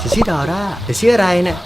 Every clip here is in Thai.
ฉันชื่อดอร่าเธอชื่ออะไรเนี่ย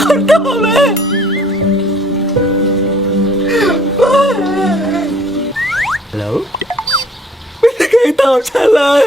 คนตอบเลยฮัลโหลไม่มีใครตอบฉันเลย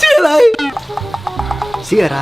ชื่ออะไรชื่ออะไร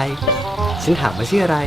ฉันถามว่าชื่ออะไร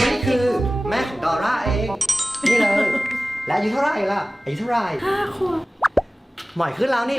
นี่คือแม่ของดอร่าเอง นี่เลย และอายุเท่าไหร่ล่ะอายุเท่าไหร่ห้าขวบหมอยขึ้นแล้วนี่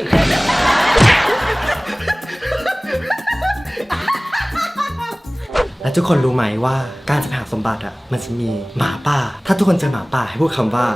และทุกคนรู้ไหมว่าการจะไปหาสมบัติอะมันจะมีหมาป่า ถ้าทุกคนเจอหมาป่าให้พูดคำว่า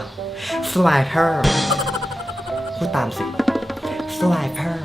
swiper พูดตามสิ swiper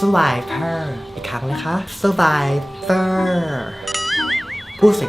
swiper อีกครั้งนะคะ swiper พูดสิ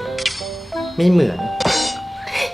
ไม่เหมือน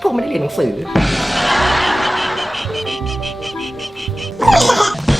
พวกไม่ได้เรียนหนังสือ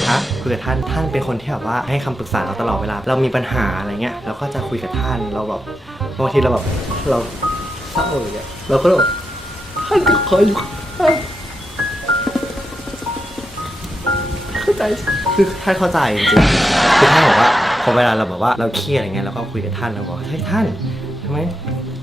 ฮะคุยกับท่านท่านเป็นคนที่แบบว่าให้คำปรึกษาเราตลอดเวลา เรามีปัญหาอะไรเงี้ยเราก็จะคุยกับท่านเราแบบบางทีเราแบบเราเศร้าอย่างเงี้ยเราก็แบบท่านก็คอยอยู่ข้าง ใจคือท่านเข้าใจจริงๆคือท่านบอกว่าพอเวลาเราแบบว่าเราเครียดอะไรเงี้ยเราก็คุยกับท่านเราบอกว่าเฮ้ยท่านทำไม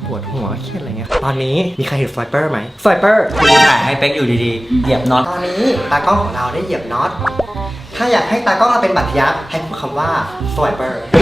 ปวดหัวเครียดอะไรเงี้ยตอนนี้มีใครเห็นไฟเปอร์ไหมไฟเปอร์กูถ่ายให้เป๊กอยู่ดีๆเหยียบน็อตตอนนี้ตากล้องของเราได้เหยียบน็อตถ้าอยากให้ตากล้องเราเป็นบัตรทะยักให้พูดคำว่า swiper เ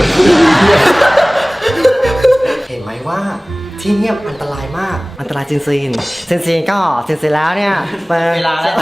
ห็นไหมว่าที่เนี่ยอันตรายมาก อันตรายจริงๆจริงๆก็จริงๆแล้วเนี่ยป็น เวลาแล้ว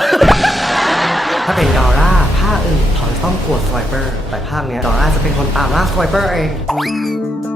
ถ้าเป็นดอร่าภาคอื่นเขาจะต้องกลัว swiper แต่ภาคเนี้ยดอร่าจะเป็นคนตามล่า swiper เองดอล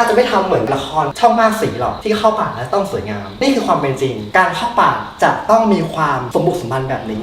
าจะไม่ทำเหมือนละครช่องมากสีหรอกที่เข้าป่าแล้วต้องสวยงาม นี่คือความเป็นจริง การเข้าป่าจะต้องมีความสมบุกสมบันแบบนี้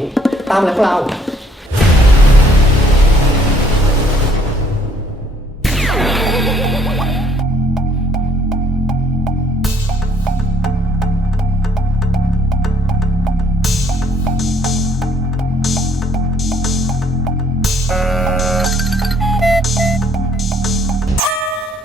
ตามเลยพวเรา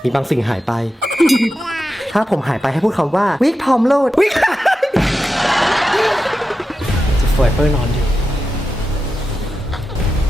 มีบางสิ่งหายไป ถ้าผมหายไปให้พูดคำว่าวิกพอมโลดวิกจะสวยเปอร์นอนอยู่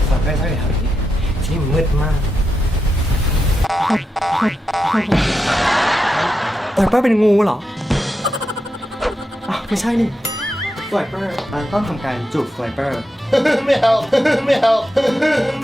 สวยเปอร์ใช่ไหมครับที่มืดมากสวยเปอร์เป็นงูเหรออ้าวไม่ใช่นี่สวยเปอร์เราต้องทำการจูบสวยเปอร์ไม่เอาไม่เอา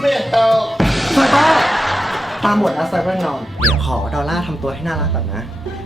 ไม่เอาสวยเปอร์ ตามบทแล้วสวยเปอร์นอนเดี๋ยวขอดอลล่าทำตัวให้น่ารักแบบนะ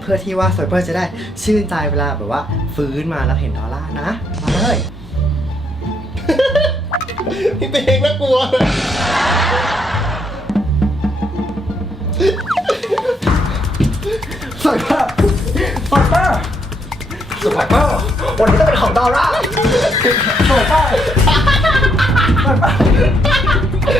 เพื่อที่ว่าสวยเปอร์จะได้ชื่นใจเวลาแบบว่า ฟื้นมาแล้วเห็นดอลล่านะมาเลย พี่เป๊กน่ากลัวสวยเปอร์สวยเปอร์สวยเปอร์วันนี้ต้องเป็นของดอลล่าสวยเปอร์สวยเปอร์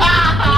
เย้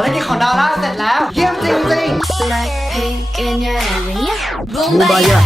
ภารกิจของดอลล่าเสร็จแล้ว เยี่ยมจริง Blackpink in your area. ๆ Boom บูบายะ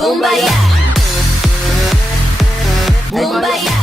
boom baya. Boom baya.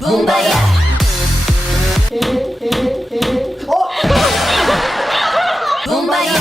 Boom baya. โอ้ Boom baya.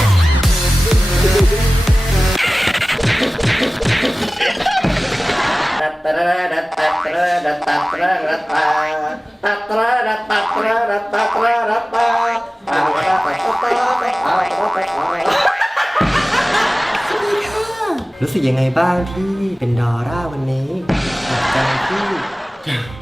รู้สึกยังไงบ้างที่เป็นดอร่าวันนี้หลังจากที่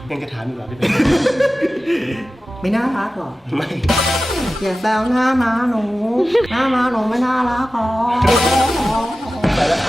ยังกระถามอยู่เหรอพี่เป๊กไม่น่ารักหรอไม่อย่าแซวหน้าม้าหนูหน้าม้าหนูไม่น่ารักหรอ ไปแล้ว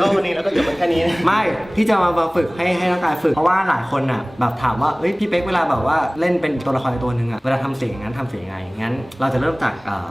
ก็วันนี้เราก็จบกันแค่นี้นะ ไม่พี่จะมาฝึกให้ให้ร่างกายฝึก เพราะว่าหลายคนอะแบบถามว่าเอ้ยพี่เป๊กเวลาแบบว่าเล่นเป็นตัวละครตัวหนึ่งอะเวลาทำเสียงอย่างนั้นทำเสียงยังไงงั้น เราจะเริ่มจากเอ่อ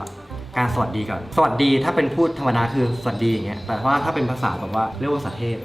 การสวัสดีก่อนสวัสดีถ้าเป็นพูดธรรมดาคือสวัสดีอย่างเงี้ยแต่ว่าถ้าเป็นภาษาแบบว่าเรียกว่าภาษาเทพ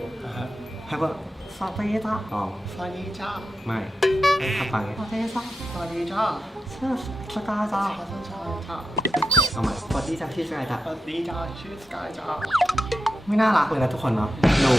ให้ว่าสวัสดีจ้าอ๋อ สวัสดีจ้าไม่ ทำฟังไงสวัสดีจ้าสวัสดีจ้าชื่อสกายจ้าสวัสดีจ้าเอาใหม่สวัสดีจ้าชื่อสกายจ้าสวัสดีจ้าชื่อสกายจ้าไม่น่ารักเลยนะทุกคนเนาะดู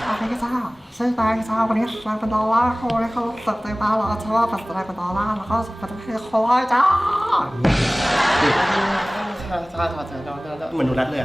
สวัสดีจ้าชื่อแบงค์จ้าวันนี้แสดงเป็นดอลลาร์โคเลยเขาสเตปาเราชอบแบบแสดงเป็นดอลลาร์แล้วก็เป็นเพลโคอยจ้าจ้าจ้าจ้าจ้าจ้าเหมือนหนูรัดเลย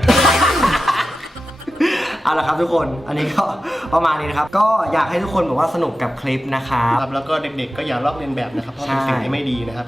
เอาละครับทุกคน อันนี้ก็ประมาณนี้นะครับ ก็อยากให้ทุกคนแบบว่าสนุกกับคลิปนะครับ ครับแล้วก็เด็กๆก็อย่าลอกเลียนแบบนะครับเพราะเป็นใช่สิ่งที่ไม่ดีนะครับ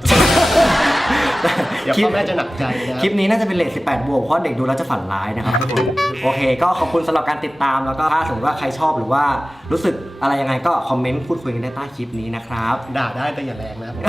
เดี๋ยวคลิปพ่อแม่จะหนักใจนะครับ คลิปนี้น่าจะเป็นเลท18 บวกเพราะเด็กดูแล้วจะฝันร้ายนะครับทุกคน โอเค ก็ขอบคุณสำหรับการติดตามแล้วก็ถ้าสมมติว่าใครชอบหรือว่ารู้สึกอะไรยังไงก็คอมเมนต์พูดคุยกันได้ใต้คลิปนี้นะครับ ด่าได้แต่อย่าแรงนะครับผม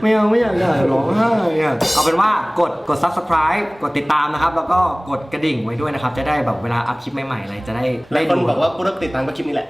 ไม่เอาไม่อยากด่าร้องไห้อะเอาเป็นว่ากดกด subscribe กดติดตามนะครับ แล้วก็กดกระดิ่งไว้ด้วยนะครับ จะได้แบบเวลาอัพคลิปใหม่ๆอะไรจะได้หลาได้ยคนดูบอกว่ากูเลิกติดตามก็คลิปนี้แหละ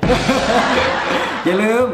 อย่าลืม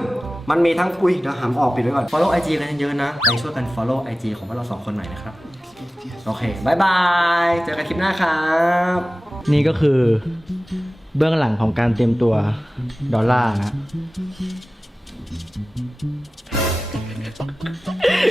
มันมีทั้งอุ้ยเดี๋ยวหามออกปิดไว้ก่อน follow IG กันเยอะๆนะไปช่วยกัน follow IG ของพวกเราสองคนหน่อยนะครับ โอเคบายบาย เจอกันคลิปหน้าครับ นี่ก็คือ เบื้องหลังของการเตรียมตัวดอลลาร์นะ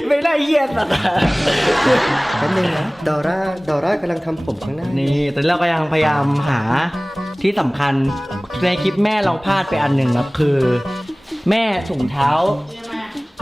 ไม่ได้เหี้ยสัตว์แป๊บนึงนะดอร่าดอร่ากำลังทำผมข้างหน้านี่ตอนนี้เราก็ยังพยายามหาที่สำคัญในคลิปแม่เราพลาดไปอันหนึ่งครับคือ แม่ถุงเท้า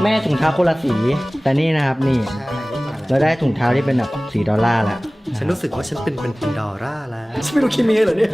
แม่ถุงเท้าคนละสี แต่นี่นะครับนี่ ใช่มาเราได้ถุงเท้าที่เป็นแบบสีดอลลาร์แล้วฉันรู้สึกว่าฉันเป็นเป็นดอร่าแล้ว ฉันไม่รู้คิมีเหรอเนี่ย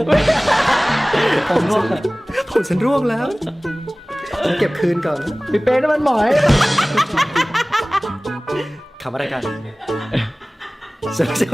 ผมร่วงผมฉันร่วงแล้วฉันเก็บคืนก่อนพี่เป้นั่นมันหมอยคำอะไรกันฉันไม่ใช่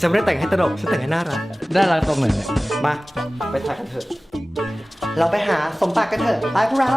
ฉันไม่ได้แต่งให้ตลกฉันแต่งให้น่ารักได้รักตรงไหนเนี่ยมา ไปถ่ายกันเถอะ เราไปหาสมบัติกันเถอะ ไปพวกเรา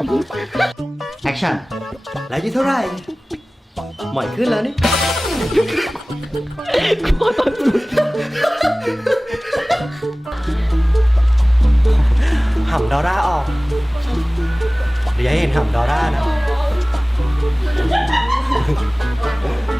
ับแอคชั่นแล้วยี่เท่าไหร่หมอยขึ้นแล้วนี่ขอตอนหำดอร่าออกเดี๋ยวให้เห็นหำดอร่านะ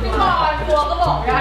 พี่บอลกลัวก็บอกได้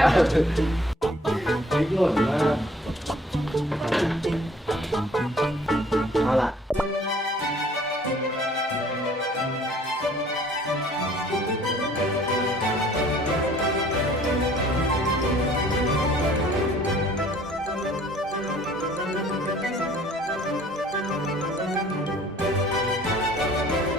ลิกหล่นมากเอาละ